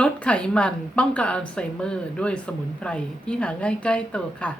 ลดไขมันป้องกันอัลไซเมอร์ด้วยสมุนไพรที่หาง่ายใกล้ตัวค่ะ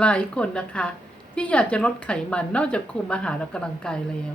หลายคนนะคะ ที่อยากจะลดไขมันนอกจากคุมอาหารและกำลังกายแล้ว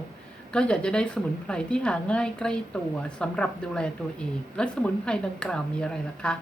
ก็อยากจะได้สมุนไพรที่หาง่ายใกล้ตัวสำหรับดูแลตัวเอง และสมุนไพรดังกล่าวมีอะไรล่ะคะ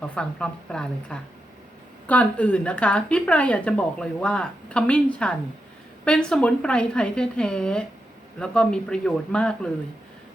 มาฟังพร้อมพี่ปลาเลยค่ะ ก่อนอื่นนะคะ พี่ปลาอยากจะบอกเลยว่าขมิ้นชัน เป็นสมุนไพรไทยแท้ๆ แล้วก็มีประโยชน์มากเลย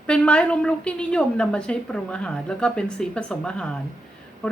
เป็นไม้ล้มลุกที่นิยมนำมาใช้ปรุงอาหาร แล้วก็เป็นสีผสมอาหาร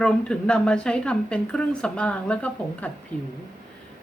รวมถึงนำมาใช้ทำเป็นเครื่องสำอางแล้วก็ผงขัดผิว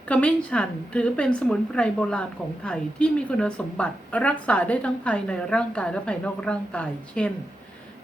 ขมิ้นชันถือเป็นสมุนไพรโบราณของไทยที่มีคุณสมบัติรักษาได้ทั้งภายในร่างกายและภายนอกร่างกาย เช่น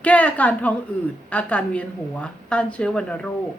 แก้อาการท้องอืด อาการเวียนหัว ต้านเชื้อวัณโรค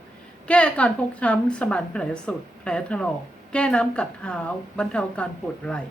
แก้อาการพกช้ำสมานแผลสุด แผลถลอก แก้น้ำกัดเท้า บรรเทาการปวดไหล่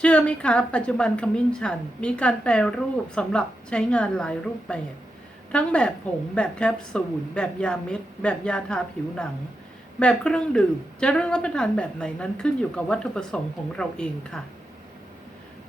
เชื่อไหมคะปัจจุบันขมิ้นชัน มีการแปรรูปสำหรับใช้งานหลายรูปแบบ ทั้งแบบผง แบบแคปซูล แบบยาเม็ด แบบยาทาผิวหนัง แบบเครื่องดื่ม จะเลือกรับประทานแบบไหนนั้นขึ้นอยู่กับวัตถุประสงค์ของเราเองค่ะ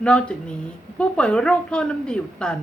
นอกจากนี้ผู้ป่วยโรคท่อน้ำดีอุดตัน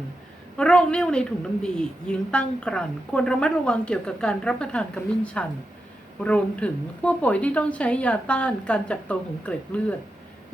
โรคนิ่วในถุงน้ำดีหญิงตั้งครรภ์ควรระมัดระวังเกี่ยวกับการรับประทานขมิ้นชัน รวมถึงผู้ป่วยที่ต้องใช้ยาต้านการจับตัวของเกล็ดเลือด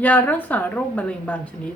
ยารักษาโรคมะเร็งบางชนิด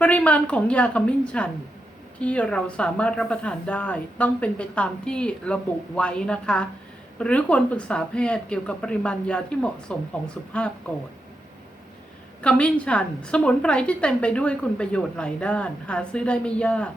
ปริมาณของยาขมิ้นชันที่เราสามารถรับประทานได้ต้องเป็นไปตามที่ระบุไว้นะคะ หรือควรปรึกษาแพทย์เกี่ยวกับปริมาณยาที่เหมาะสมของสุภาพก่อนขมิ้นชัน สมุนไพรที่เต็มไปด้วยคุณประโยชน์หลายด้าน หาซื้อได้ไม่ยาก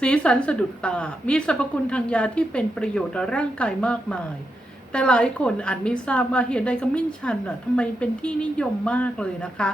สีสันสะดุดตา มีสรรพคุณทางยาที่เป็นประโยชน์ต่อร่างกายมากมาย แต่หลายคนอาจไม่ทราบว่าเหตุใดขมิ้นชันอะทำไมเป็นที่นิยมมากเลยนะคะ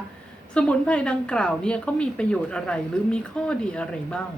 สมุนไพรดังกล่าวเนี่ยเขามีประโยชน์อะไรหรือมีข้อดีอะไรบ้าง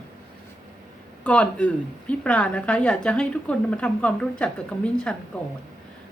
ก่อนอื่นพี่ปรานะคะ อยากจะให้ทุกคนมาทำความรู้จักกับขมิ้นชันก่อน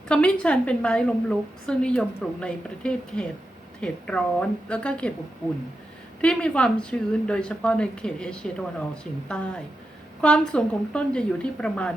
ขมิ้นชันเป็นไม้ล้มลุก ซึ่งนิยมปลูกในประเทศเขตเขตร้อน แล้วก็เขตอบอุ่น ที่มีความชื้นโดยเฉพาะในเขตเอเชียตะวันออกเฉียงใต้ ความสูงของต้นจะอยู่ที่ประมาณ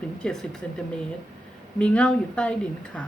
50-70เซนติเมตร มีเง่าอยู่ใต้ดินค่ะ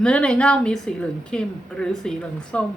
เนื้อในเง่ามีสีเหลืองเข้ม หรือสีเหลืองส้ม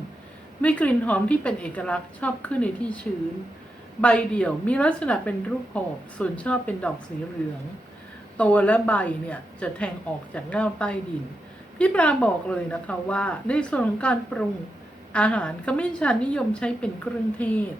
มีกลิ่นหอมที่เป็นเอกลักษณ์ชอบขึ้นในที่ชื้น ใบเดี่ยวมีลักษณะเป็นรูปหอบส่วนชอบเป็นดอกสีเหลือง ตัวและใบเนี่ยจะแทงออกจากเง่าใต้ดิน พี่ปลาบอกเลยนะคะว่า ในส่วนของการปรุงอาหารขมิ้นชันนิยมใช้เป็นเครื่องเทศ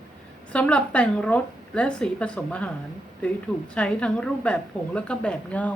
สำหรับแต่งรสและสีผสมอาหาร โดยถูกใช้ทั้งรูปแบบผงและก็แบบเง่า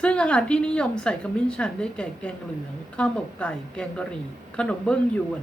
ซึ่งอาหารที่นิยมใส่ขมิ้นชันได้แก่แกงเหลือง ข้าวหมกไก่ แกงกะหรี่ ขนมเบื้องยวน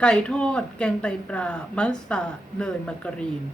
ไก่ทอด แกงไตปลา มัสตาร์ดเนยมาการีน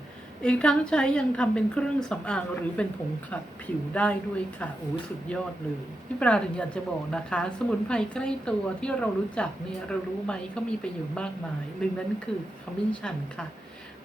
อีกทั้งใช้ยังทำเป็นเครื่องสำอางหรือเป็นผงขัดผิวได้ด้วยค่ะ โอ้สุดยอดเลย พี่ปลาถึงอยากจะบอกนะคะ สมุนไพรใกล้ตัวที่เรารู้จักเนี่ยเรารู้ไหมก็มีประโยชน์มากมาย หนึ่งนั้นคือขมิ้นชันค่ะ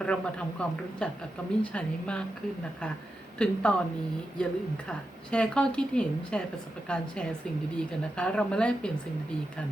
เรามาทำความรู้จักกับขมิ้นชันให้มากขึ้นนะคะ ถึงตอนนี้อย่าลืมค่ะ แชร์ข้อคิดเห็นแชร์ประสบการณ์แชร์สิ่งดีๆกันนะคะ เรามาแลกเปลี่ยนสิ่งดีๆกัน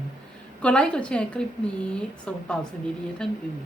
กดไลค์กดแชร์คลิปนี้ส่งต่อสิ่งดีๆท่านอื่น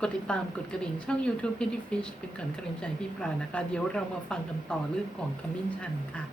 กดติดตามกดกระดิ่งช่อง YouTube p i t t y Fish เป็นก่อนกำลังใจพี่ปลานะคะ เดี๋ยวเรามาฟังกันต่อเรื่องของขมิ้นชันค่ะ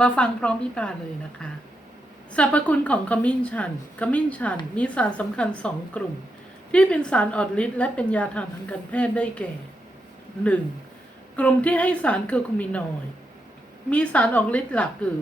มาฟังพร้อมพี่ปลาเลยนะคะสรรพคุณของขมิ้นชันขมิ้นชันมีสารสำคัญสองกลุ่ม ที่เป็นสารออดฤทธิ์และเป็นยาทางทางการแพทย์ได้แก่ 1. กลุ่มที่ให้สารเคอร์คูมินอยมีสารออกฤทธิ์หลักคือ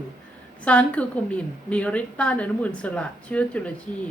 สารเคอร์คูมิน มีฤทธิ์ต้านอนุมูลอิสระเชื้อจุลชีพ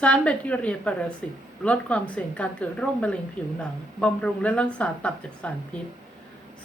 สารแบคทีเรียปรสิตลดความเสี่ยงการเกิดโรคมะเร็งผิวหนัง บำรุงและรักษาตับจากสารพิษ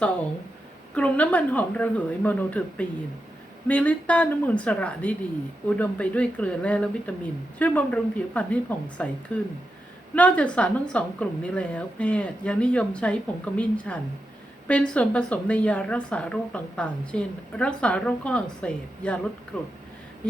2. กลุ่มน้ำมันหอมระเหยโมโนเทอร์ปีน มีฤทธิ์ต้านอนุมูลอิสระได้ดี อุดมไปด้วยเกลือแร่และวิตามิน ช่วยบำรุงผิวพรรณให้ผ่องใสขึ้น นอกจากสารทั้งสองกลุ่มนี้แล้ว แพทย์ยังนิยมใช้ผงขมิ้นชัน เป็นส่วนผสมในยารักษาโรคต่างๆ เช่น รักษาโรคข้ออักเสบ ยาลดกรด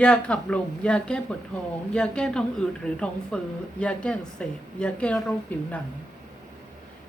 ยาขับลม ยาแก้ปวดท้อง ยาแก้ท้องอืดหรือท้องเฟ้อ ยาแก้อักเสบ ยาแก้โรคผิวหนัง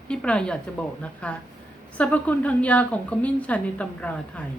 ที่ปลายอยากจะบอกนะคะ สรรพคุณทางยาของขมิ้นชันในตำราไทย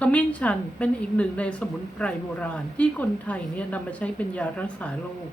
ขมิ้นชันเป็นอีกหนึ่งในสมุนไพรโบราณที่คนไทยเนี่ยนำมาใช้เป็นยารักษาโรค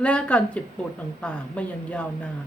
และอาการเจ็บปวดต่างๆ มาอย่างยาวนาน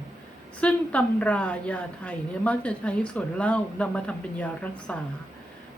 ซึ่งตำรายาไทยเนี่ยมักจะใช้ส่วนเหล้านำมาทำเป็นยารักษา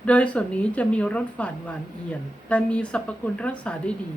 โดยส่วนนี้จะมีรสฝาดหวานเอียน แต่มีสรรพคุณรักษาได้ดี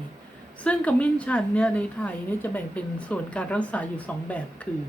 ซึ่งขมิ้นชันเนี่ยในไทยเนี่ยจะแบ่งเป็นส่วนการรักษาอยู่สองแบบคือ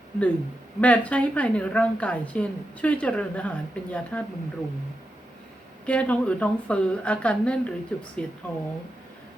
1. แบบใช้ภายในร่างกายเช่น ช่วยเจริญอาหารเป็นยาธาตุบำรุง แก้ท้องอืดท้องเฟ้ออาการแน่นหรือจุกเสียดท้อง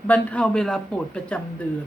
บรรเทาเวลาปวดประจำเดือน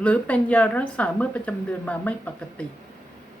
หรือเป็นยารักษาเมื่อประจำเดือนมาไม่ปกติ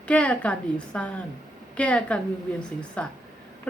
แก้อาการดีซ่าน แก้อาการวิงเวียนศีรษะ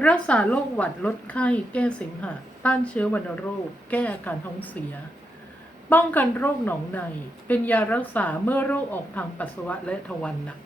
รักษาโรคหวัดลดไข้ แก้เสมหะ ต้านเชื้อวัณโรค แก้อาการท้องเสีย ป้องกันโรคหนองใน เป็นยารักษาเมื่อโรคออกทางปัสสาวะและทวารหนัก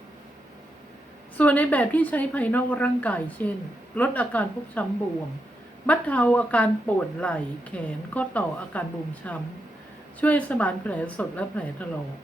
ส่วนในแบบที่ใช้ภายนอกร่างกายเช่น ลดอาการพกช้ำบวมบรรเทาอาการปวดไหล่แขนข้อต่ออาการบวมช้ำ ช่วยสมานแผลสดและแผลถลอก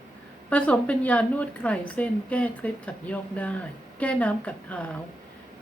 ผสมเป็นยานวดคลายเส้น แก้เคล็ดขัดยอกได้ แก้น้ำกัดเท้า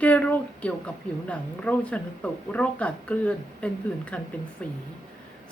แก้โรคเกี่ยวกับผิวหนัง โรคชันตุโรคกัดเกลื่อน เป็นผื่นคันเป็นฝี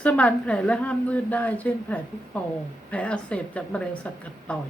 สมานแผลและห้ามเลือดได้ เช่นแผลพุพอง แผลอักเสบจากมะเร็งสัตว์กัดต่อย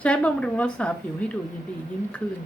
ใช้บำรุงรักษาผิวให้ดูยินดียิ่งขึ้น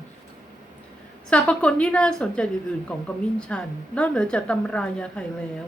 สรรพคุณที่น่าสนใจอื่นๆของขมิ้นชัน นอกเหนือจากตำรายาไทยแล้ว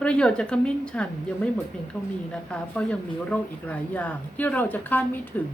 ประโยชน์จากขมิ้นชันยังไม่หมดเพียงเท่านี้นะคะ เพราะยังมีโรคอีกหลายอย่าง ที่เราจะคาดไม่ถึง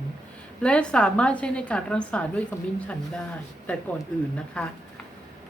และสามารถใช้ในการรักษาด้วยขมิ้นชันได้ แต่ก่อนอื่นนะคะ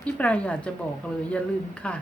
พี่ปรายอยากจะบอกเลยอย่าลืมค่ะ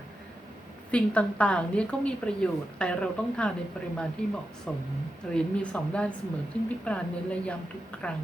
สิ่งต่างๆเนี่ยก็มีประโยชน์ แต่เราต้องทานในปริมาณที่เหมาะสมเหรียญมีสองด้านเสมอที่พี่ปราเน้นและย้ำทุกครั้ง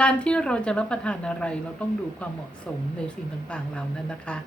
การที่เราจะรับประทานอะไรเราต้องดูความเหมาะสมในสิ่งต่างๆเหล่านั้นนะคะ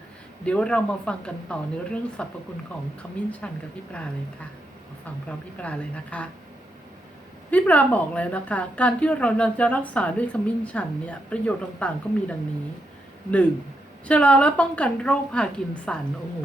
เดี๋ยวเรามาฟังกันต่อในเรื่องสรรพคุณของขมิ้นชันกับพี่ปลาเลยค่ะ มาฟังพร้อมพี่ปลาเลยนะคะ พี่ปลาบอกแล้วนะคะ การที่เราจะรักษาด้วยขมิ้นชันเนี่ยประโยชน์ต่างๆ ก็มีดังนี้หนึ่งชะลอและป้องกันโรคพากินสันโอ้โห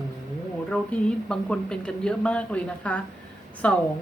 โรคที่นี้บางคนเป็นกันเยอะมากเลยนะคะสอง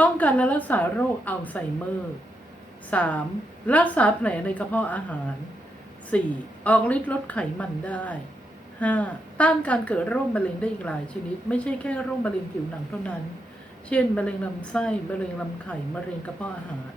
ป้องกันและรักษาโรคอัลไซเมอร์ 3. รักษาแผลในกระเพาะอาหาร 4. ออกฤทธิ์ลดไขมันได้ 5. ต้านการเกิดโรคมะเร็งได้อีกหลายชนิด ไม่ใช่แค่โรคมะเร็งผิวหนังเท่านั้น เช่น มะเร็งลำไส้ มะเร็งลำไข่ มะเร็งกระเพาะอาหาร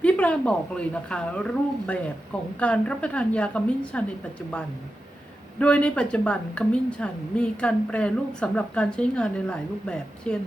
พี่ปลาบอกเลยนะคะ รูปแบบของการรับประทานยากำมิ้นชันในปัจจุบัน โดยในปัจจุบันขมิ้นชันมีการแปรรูปสำหรับการใช้งานในหลายรูปแบบ เช่น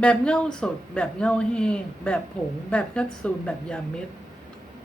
แบบเง่าสด แบบเง่าแห้ง แบบผง แบบแคปซูล แบบยาเม็ด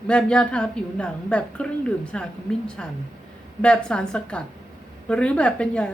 แบบยาทาผิวหนัง แบบเครื่องดื่มชาขมิ้นชัน แบบสารสกัด หรือแบบเป็นยา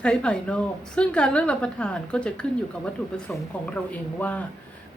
ใช้ภายนอก ซึ่งการเลือกรับประทานก็จะขึ้นอยู่กับวัตถุประสงค์ของเราเองว่า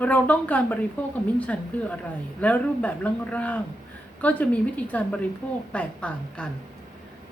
เราต้องการบริโภคขมิ้นชันเพื่ออะไร และรูปแบบร่างๆ ก็จะมีวิธีการบริโภคแตกต่างกัน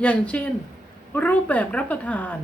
อย่างเช่น รูปแบบรับประทาน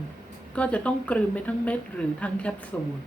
ก็จะต้องกลืนไปทั้งเม็ดหรือทั้งแคปซูล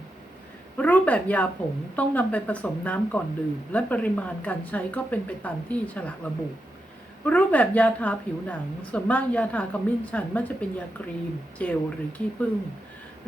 รูปแบบยาผงต้องนำไปผสมน้ำก่อนดื่ม และปริมาณการใช้ก็เป็นไปตามที่ฉลากระบุ รูปแบบยาทาผิวหนัง ส่วนมากยาทาขมิ้นชันมักจะเป็นยาครีม เจลหรือขี้ผึ้ง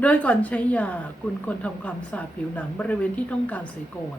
โดยก่อนใช้ยาคุณควรทำความสะอาดผิวหนังบริเวณที่ต้องการเสียก่อน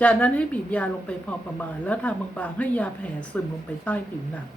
จากนั้นให้บีบยาลงไปพอประมาณ แล้วทาบางๆให้ยาแผ่ซึมลงไปใต้ผิวหนัง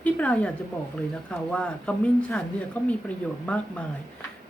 พี่ปลาอยากจะบอกเลยนะคะว่าขมิ้นชันเนี่ยก็มีประโยชน์มากมาย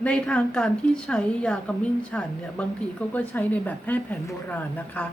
ในทางการที่ใช้ยาขมิ้นชันเนี่ยบางทีเขาก็ใช้ในแบบแพทย์แผนโบราณนะคะ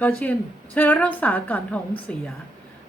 ก็เช่น ใช้รักษาการท้องเสีย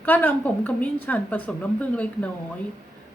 ก็นำผงขมิ้นชันผสมน้ำผึ้งเล็กน้อย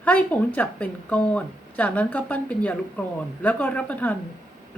ให้ผงจับเป็นก้อน จากนั้นก็ปั้นเป็นยาลูกกรอนแล้วก็รับประทาน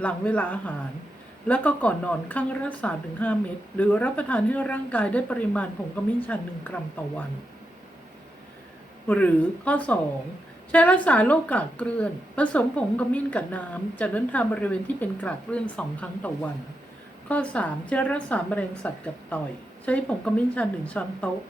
หลังเวลาอาหาร แล้วก็ก่อนนอนข้างรักษาถึง5เม็ดหรือรับประทานให้ร่างกายได้ปริมาณผงขมิ้นชัน1กรัมต่อวัน หรือข้อ 2 ใช้รักษาโรคกากเกลื่อน ผสมผงขมิ้นกับน้ำจากนั้นทาบริเวณที่เป็นกากเกลื่อน2ครั้งต่อวัน ข้อ 3 ใช้รักษามะเร็งสัตว์กับต่อย ใช้ผงขมิ้นชัน1ช้อนโต๊ะ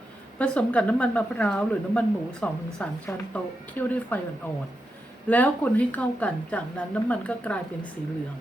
ผสมกับน้ำมันมะพร้าวหรือน้ำมันหมู 2-3 ช้อนโต๊ะเคี่ยวด้วยไฟอ่อนๆ แล้วคนให้เข้ากัน จากนั้นน้ำมันก็กลายเป็นสีเหลือง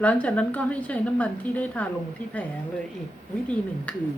หลังจากนั้นก็ให้ใช้น้ำมันที่ได้ทาลงที่แผลเลยอีก วิธีหนึ่งคือ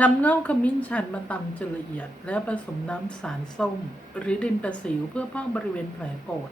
นำเง่าขมิ้นชันมาตำจนละเอียด แล้วผสมน้ำสารส้ม หรือดินประสิวเพื่อพอกบริเวณแผลก่อน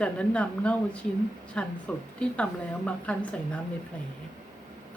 จากนั้นนำเง่าชิ้นชันสดที่ตำแล้วมาคั้นใส่น้ำในแผล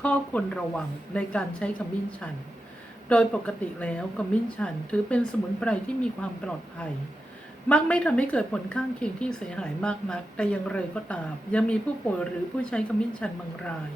ข้อควรระวังในการใช้ขมิ้นชัน โดยปกติแล้วขมิ้นชันถือเป็นสมุนไพรที่มีความปลอดภัย มักไม่ทำให้เกิดผลข้างเคียงที่เสียหายมากนัก แต่อย่างไรก็ตาม ยังมีผู้ป่วยหรือผู้ใช้ขมิ้นชันบางราย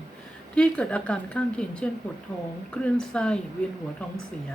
ที่เกิดอาการข้างเคียงเช่นปวดท้องคลื่นไส้ เวียนหัวท้องเสีย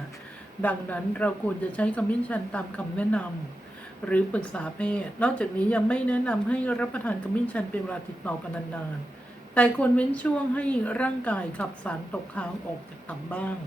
ดังนั้นเราควรจะใช้ขมิ้นชันตามคำแนะนำหรือปรึกษาแพทย์ นอกจากนี้ยังไม่แนะนำให้รับประทานขมิ้นชันเป็นเวลาติดต่อกันนานๆแต่ควรเว้นช่วงให้ร่างกายขับสารตกค้างออกจากตับบ้าง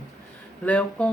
แล้วก็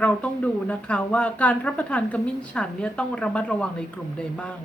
เราต้องดูนะคะว่าการรับประทานขมิ้นชันเนี่ยต้องระมัดระวังในกลุ่มใดบ้าง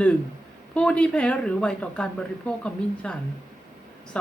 1. ผู้ที่แพ้หรือไวต่อการบริโภคขมิ้นชัน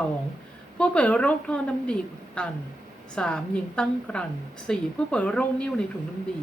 2. ผู้ป่วยโรคท่อน้ำดีอุดตัน 3. หญิงตั้งครรภ์ 4. ผู้ป่วยโรคนิ่วในถุงน้ำดี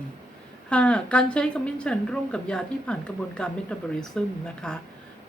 5. การใช้ขมิ้นชันร่วมกับยาที่ผ่านกระบวนการเมตาบอลิซึมนะคะ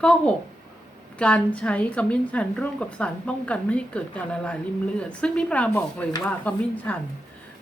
ข้อ6การใช้ขมิ้นชันร่วมกับสารป้องกันไม่ให้เกิดการละลายริมเลือด ซึ่งพี่ปราบอกเลยว่าขมิ้นชัน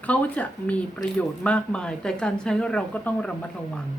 เขาจะมีประโยชน์มากมาย แต่การใช้เราก็ต้องระมัดระวัง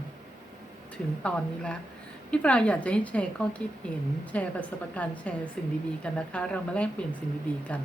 ถึงตอนนี้ละพี่ปราอยากจะให้แชร์ข้อคิดเห็น แชร์ประสบการณ์แชร์สิ่งดีๆกันนะคะ เรามาแลกเปลี่ยนสิ่งดีๆกัน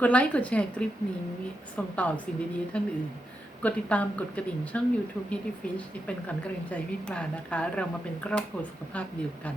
กดไลค์กดแชร์คลิปนี้ ส่งต่อสิ่งดีๆท่านอื่น กดติดตามกดกระดิ่งช่อง YouTube h e a t y Fish ที่เป็นขวัญกำลังใจพี่ปลานะคะ เรามาเป็นครอบครัวสุขภาพเดียวกัน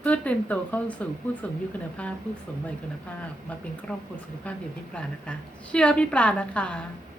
เพื่อเตรียมตัวเข้าสู่ผู้สูงอายุคุณภาพ ผู้สูงวัยคุณภาพ มาเป็นครอบครัวสุขภาพเดียวพี่ปลานะคะ เชื่อพี่ปลานะคะ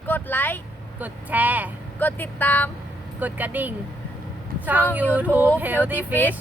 กดไลค์ กดแชร์ กดติดตาม กดกระดิ่ง ช่อง YouTube Healthy Fish